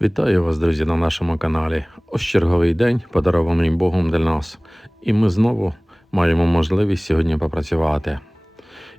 Вітаю вас, друзі, на нашому каналі. Ось черговий день, подарований Богом для нас. І ми знову маємо можливість сьогодні попрацювати.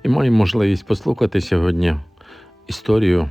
І маємо можливість послухати сьогодні історію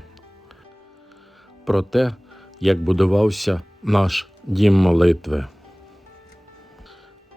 про те, як будувався наш дім молитви.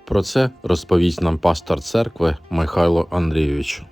Про це розповість нам пастор церкви Михайло Андрійович.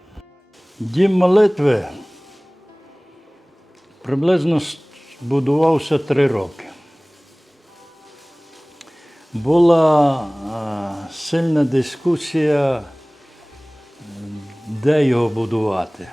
Дім молитви приблизно будувався три роки. Була е, сильна дискусія, де його будувати,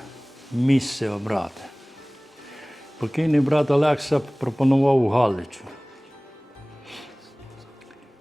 місце обрати. Покійний брат Олекса пропонував Галичу.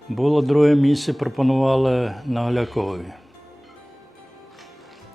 Було друге місце, пропонували на Глякові.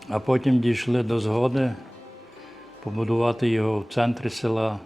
А потім дійшли до згоди побудувати його в центрі села,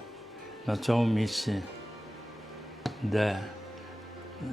на цьому місці, де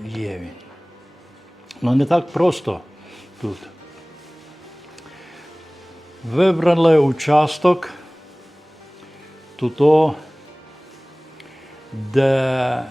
є він. Ну не так просто тут. Вибрали участок туто, де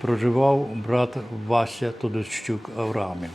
проживав брат Вася Тодощук Аврамів.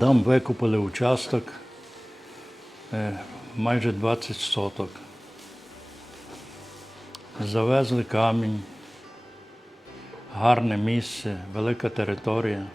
Там викупили участок е, майже 20 соток. Завезли камінь, гарне місце, велика територія.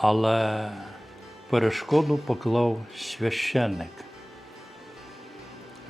Але перешкоду поклав священник.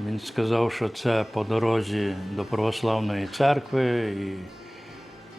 Він сказав, що це по дорозі до православної церкви і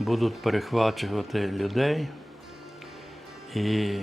будуть перехвачувати людей. І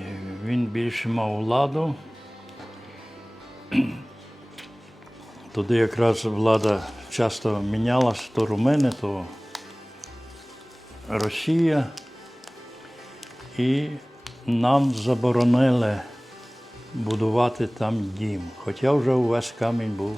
він більше мав владу. Туди якраз влада часто мінялась, то румини, то Росія. І нам заборонили будувати там дім. Хоча вже увесь камінь був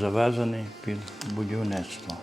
завезений під будівництво.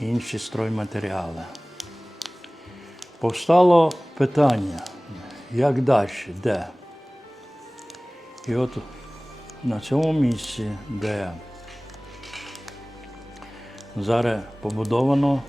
Інші стройматеріали. Повстало питання, як далі, де? І от на цьому місці, де зараз побудовано,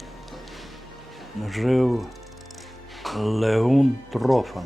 жив Леун Трофан.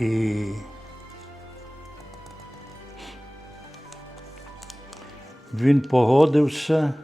І він погодився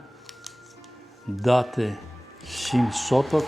дати сім соток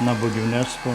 на будівництво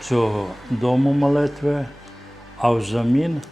цього дому молитви, а взамін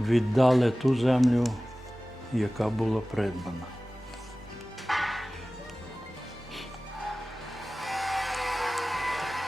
віддали ту землю, яка була придбана.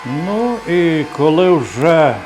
Ну і коли вже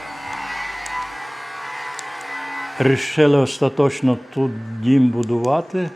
рішили остаточно тут дім будувати,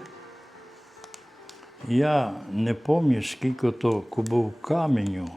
я не пам'ятаю, скільки то кубов каменю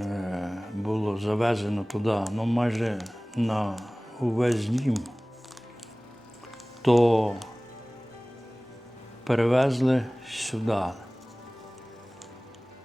е, було завезено туди, ну майже на увесь дім, то перевезли сюди.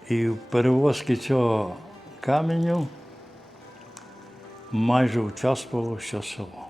І в перевозці цього каменю майже участвувало все село.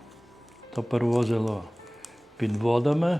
То перевозило підводами,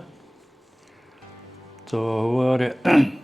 то говорять,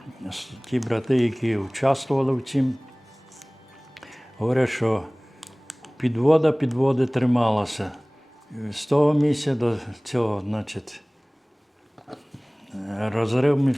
ті брати, які участвували в цім, говорять, що підвода підводи трималася. З того місця до цього, значить, е, розрив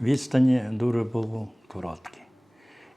відстані дуже був короткий.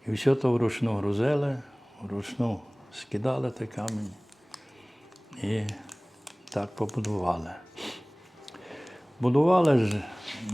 І все то вручну грузили, вручну скидали той камінь і так побудували. Будували з,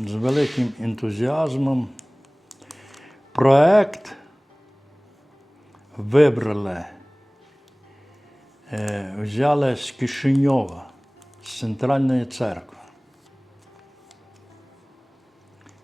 з великим ентузіазмом. Проект вибрали, взяли з Кишиньова, з центральної церкви.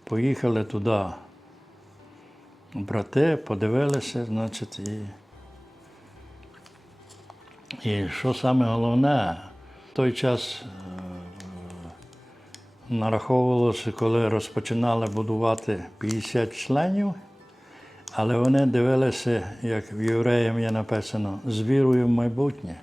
Поїхали туди брати, подивилися, значить, і, і що саме головне, в той час е, нараховувалося, коли розпочинали будувати 50 членів, але вони дивилися, як в євреям є написано, з вірою в майбутнє.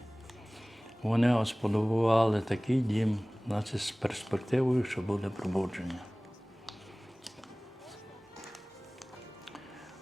вони осподобували такий дім, значить, з перспективою, що буде пробудження.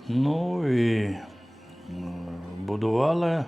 Ну і будували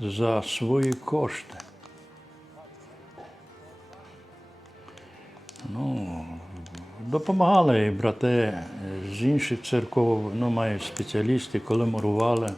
за свої кошти. Ну, допомагали і брати з інших церков, ну, мають спеціалісти, коли мурували.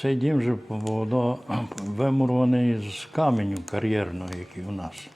Цей дім вже воно вимурований з каменю кар'єрного, який у нас.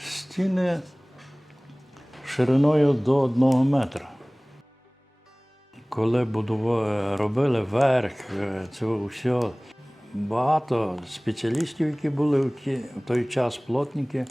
Стіни шириною до одного метра. Коли будува... робили верх, е, це все багато спеціалістів, які були в той час плотники,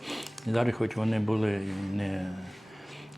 далі, хоч вони були не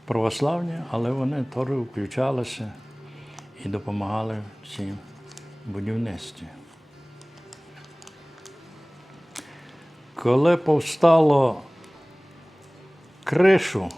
православні, але вони теж включалися і допомагали в цім будівництві. Коли повстало кришу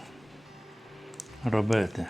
робити,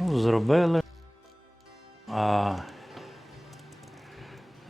ну, зробили, а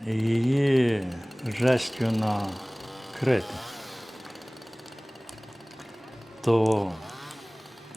її жестю накрити, то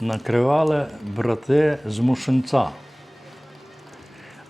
накривали брати з Мушинця.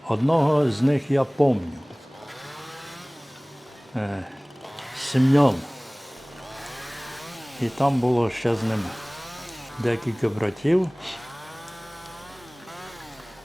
Одного з них я пам'ятаю. Е, Семен. І там було ще з ним декілька братів.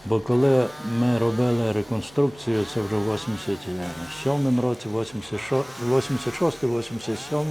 Бо коли ми робили реконструкцію, це вже в 87 році, 86-87,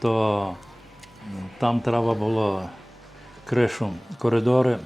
то там треба було кришу, коридори.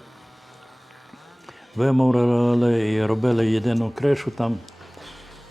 Вимурили і робили єдину кришу там.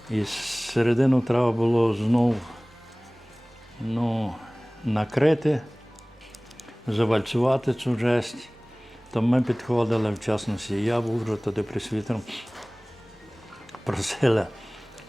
І середину треба було знов ну, накрити, завальцювати цю жесть. То ми підходили, в частності, я був вже тоді присвітером, просили.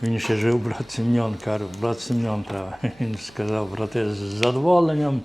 Він ще жив, брат Семен, каже, брат Семен треба. Він сказав, брати, з задоволенням,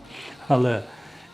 але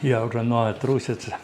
я вже ноги трусяться.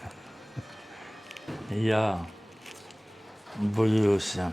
Я боюся.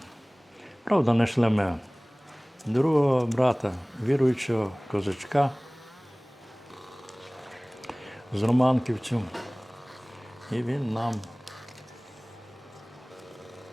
Правда, знайшли ми другого брата, віруючого козачка з Романківцю. І він нам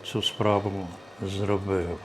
цю справу зробив.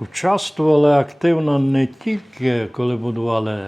Участвували активно не тільки коли будували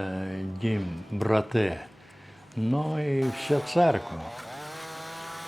дім брати, але і вся церква.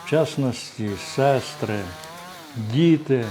В частності сестри, діти.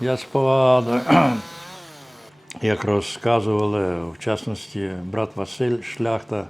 Я спогадую, як розказували, в частності брат Василь Шляхта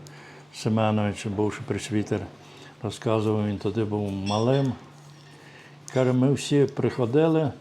Семенович, бувший присвітер, розказував, він тоді був малим. Каже, ми всі приходили,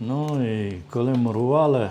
ну і коли мурували,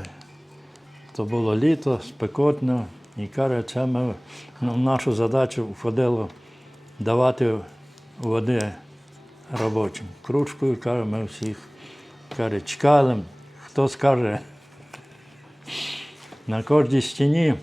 то було літо, спекотно, і каже, це ми ну, нашу задачу входило давати води робочим. Кружкою, каже, ми всіх каже, чекали, хто скаже. На кожній стіні.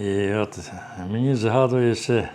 І от мені згадується,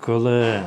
коли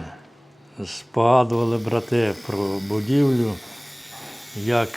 спогадували брати про будівлю, як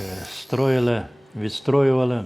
е, строїли, відстроювали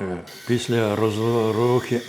е, після розрухи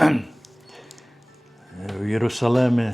в Єрусалимі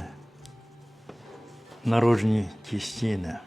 наружні ті стіни.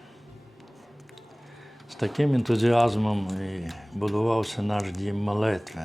З таким ентузіазмом і будувався наш дім молитви.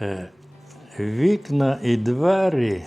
Е, Вікна і двері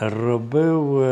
робив,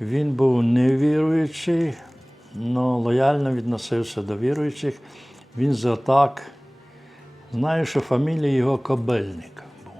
він був невіруючий, але лояльно відносився до віруючих. Він за так, знаю, що фамілія його Кобельник був.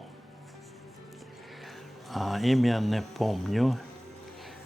А ім'я не пам'ятаю.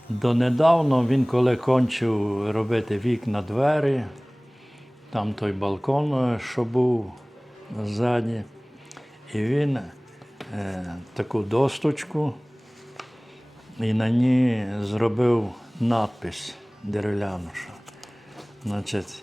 Донедавно він, коли кончив робити вікна двері, там той балкон, що був ззаді, і він е, таку досточку і на ній зробив надпис дерев'яну. Значить,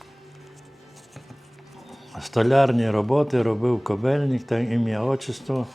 столярні роботи робив Кобельник, та ім'я отчество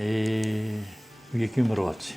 і в якому році.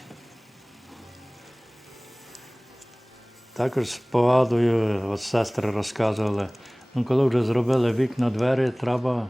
Також спогадую, от сестри розказували, ну коли вже зробили вікна, двері, треба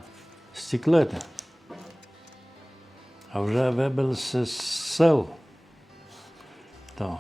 стіклити. А вже вибилися з сил. То.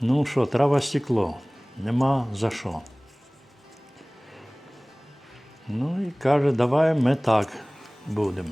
Ну що, треба стекло. Нема за що. Ну і каже, давай ми так будемо.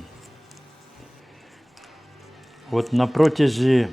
От на протязі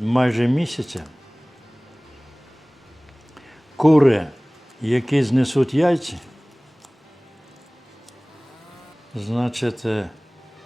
майже місяця кури, які знесуть яйці, значить, е,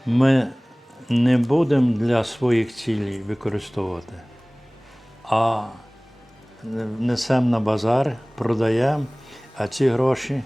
ми не будемо для своїх цілей використовувати, а несемо на базар, продаємо, а ці гроші,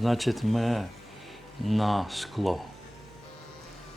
значить, ми на скло.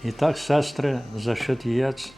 І так сестри за шит яєць.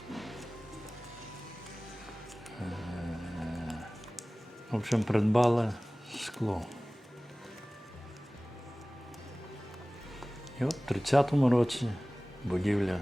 е, В общем, придбали скло. І от в 30-му році будівля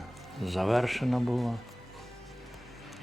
завершена була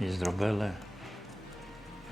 і зробили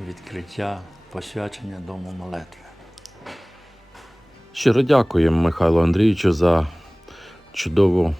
відкриття посвячення Дому молитви. Щиро дякуємо Михайлу Андрійовичу за чудову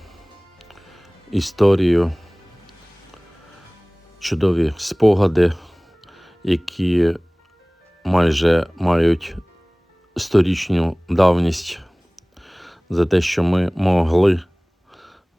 історію, чудові спогади, які майже мають сторічню давність, за те, що ми могли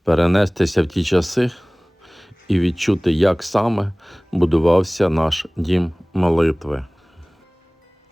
перенестися в ті часи і відчути, як саме будувався наш дім молитви.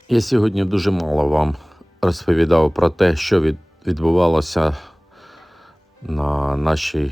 Я сьогодні дуже мало вам розповідав про те, що відбувалося на нашій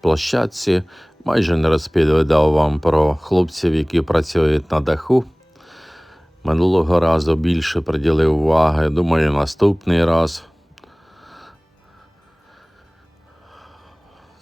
площадці. Майже не розповідав вам про хлопців, які працюють на даху. Минулого разу більше приділив уваги. Думаю, наступний раз.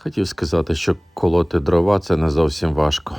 Хотів сказати, що колоти дрова це не зовсім важко.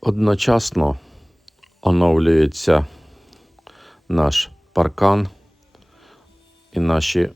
Одночасно оновлюється наш паркан і наші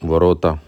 ворота.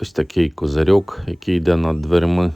Ось такий козирьок, який йде над дверми.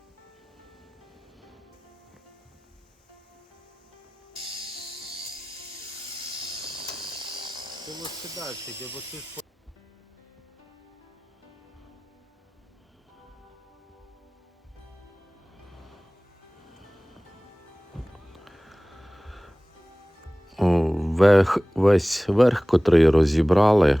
О, Верх, весь верх, котрий розібрали, е,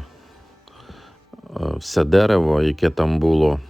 все дерево, яке там було,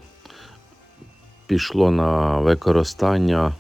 пішло на використання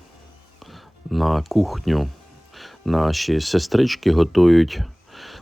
на кухню. Наші сестрички готують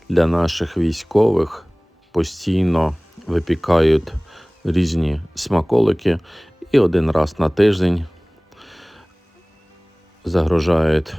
для наших військових, постійно випікають різні смаколики і один раз на тиждень загрожають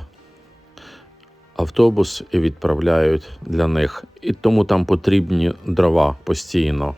автобус і відправляють для них. І тому там потрібні дрова постійно.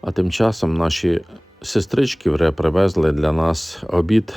А тим часом наші сестрички вже привезли для нас обід.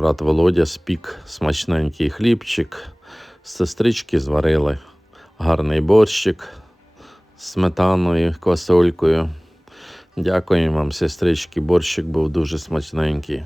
Брат Володя спік смачненький хлібчик. Сестрички зварили гарний борщик з сметаною, квасолькою. Дякуємо вам, сестрички. Борщик був дуже смачненький.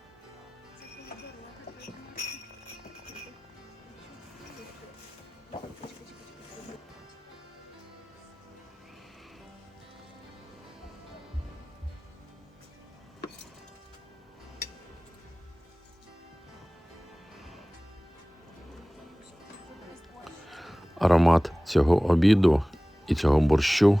Аромат цього обіду і цього борщу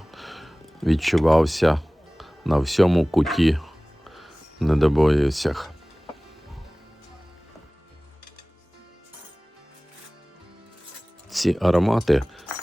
відчувався на всьому куті недобоївцях. Ці аромати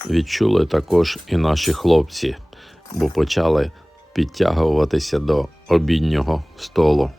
відчули також і наші хлопці, бо почали підтягуватися до обіднього столу.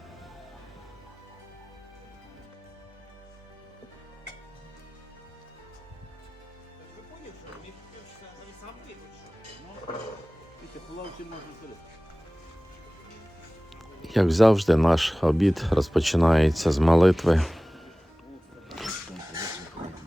Як завжди, наш обід розпочинається з молитви.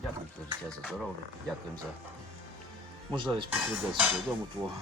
Дякую за життя, за здоров'я, дякуємо за можливість покритися додому Твого.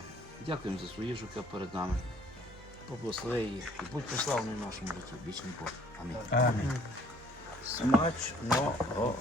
Дякуємо за свою їжу, яка перед нами. Поблагослови їх і будь прославлений в нашому житті. Вічний Бог. Амінь. Амінь. Смачного.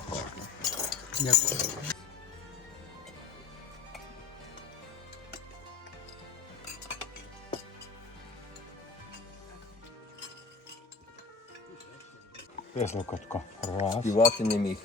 Висновка така. Раз. співати не міг.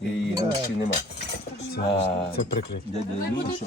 І ручки нема. А Це прикрить. дядя Ілюша, що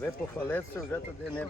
Ви похвалитися вже туди не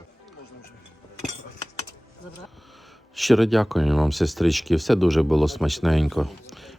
Щиро дякую вам, сестрички. Все дуже було смачненько.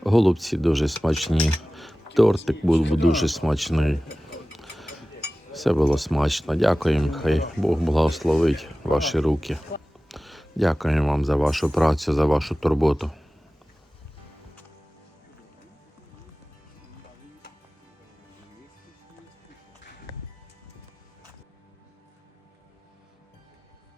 Голубці дуже смачні. Тортик був дуже смачний. Все було смачно. Дякуємо. Хай Бог благословить ваші руки. Дякуємо вам за вашу працю, за вашу турботу.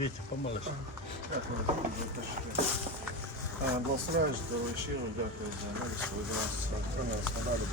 Вітя, помолись. благословляєш до щиро, дякую за милість свою нас. Надалі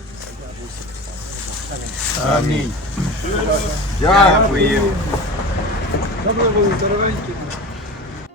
Амінь.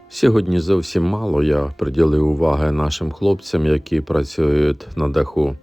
Сьогодні зовсім мало я приділив уваги нашим хлопцям, які працюють на даху.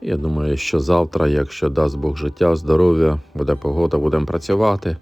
Я думаю, що завтра, якщо дасть Бог життя, здоров'я, буде погода, будемо працювати,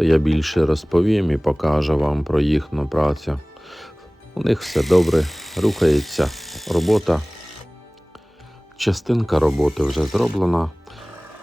то я більше розповім і покажу вам про їхню працю. У них все добре, рухається робота. Частинка роботи вже зроблена,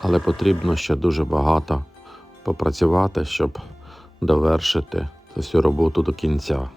але потрібно ще дуже багато попрацювати, щоб довершити цю роботу до кінця.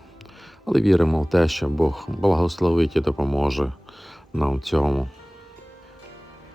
Але віримо в те, що Бог благословить і допоможе нам в цьому.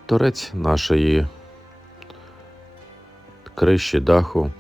Торець нашої криші даху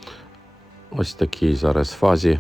ось такій зараз фазі.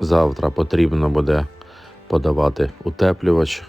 Завтра потрібно буде подавати утеплювач.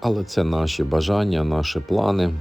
Але це наші бажання, наші плани.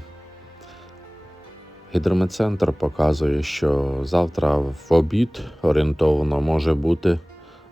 Гідрометцентр показує, що завтра в обід орієнтовно може бути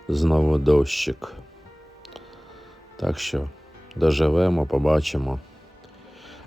знову дощик. Так що доживемо, побачимо.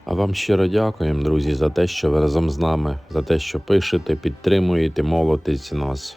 А вам щиро дякуємо, друзі, за те, що ви разом з нами, за те, що пишете, підтримуєте, молитесь нас.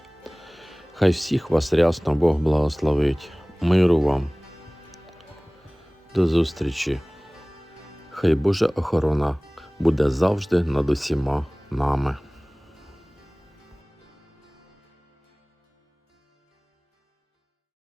Хай всіх вас рясно Бог благословить. Миру вам. До зустрічі. Хай Божа охорона буде завжди над усіма нами.